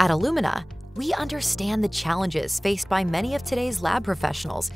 At Illumina, we understand the challenges faced by many of today's lab professionals.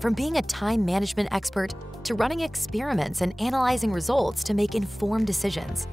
From being a time management expert to running experiments and analyzing results to make informed decisions.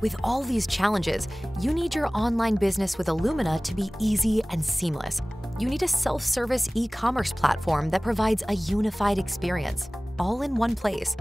With all these challenges, you need your online business with Illumina to be easy and seamless. You need a self-service e-commerce platform that provides a unified experience, all in one place.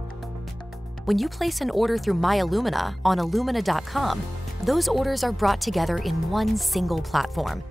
When you place an order through MyIllumina on Illumina.com, those orders are brought together in one single platform.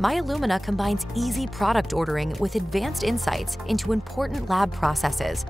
MyIllumina combines easy product ordering with advanced insights into important lab processes.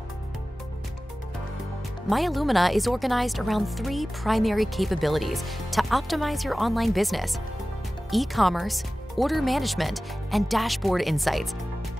MyIllumina is organized around three primary capabilities to optimize your online business e-commerce, order management, and dashboard insights.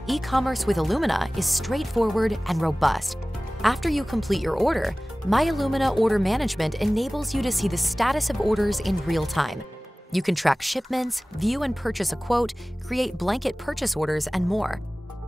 E-commerce with Illumina is straightforward and robust. After you complete your order, MyIllumina Order Management enables you to see the status of orders in real time. You can track shipments, view and purchase a quote, create blanket purchase orders, and more.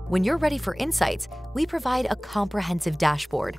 When you're ready for insights, we provide a comprehensive dashboard.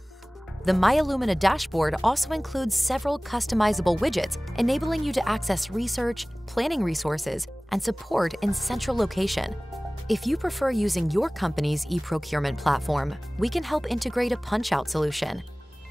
The MyIllumina dashboard also includes several customizable widgets, enabling you to access research, planning resources, and support in central location. If you prefer using your company's e-procurement platform, we can help integrate a punch-out solution.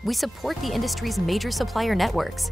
We support the industry's major supplier networks.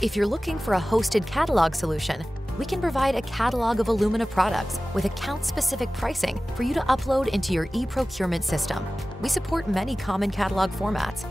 If you're looking for a hosted catalog solution, we can provide a catalog of Illumina products with account-specific pricing for you to upload into your e-procurement system. We support many common catalog formats.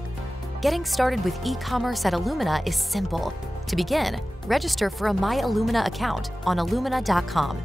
Getting started with e-commerce at Illumina is simple. To begin, register for a My Illumina account on illumina.com.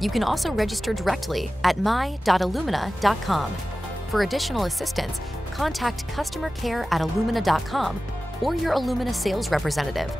You can also register directly at my.illumina.com. For additional assistance, contact customer care at illumina.com or your Illumina sales representative.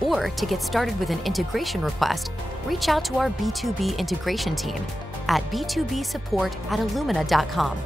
Or to get started with an integration request, reach out to our B2B integration team at b2bsupport at illumina.com.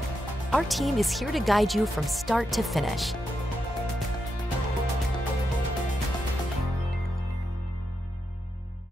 Our team is here to guide you from start to finish.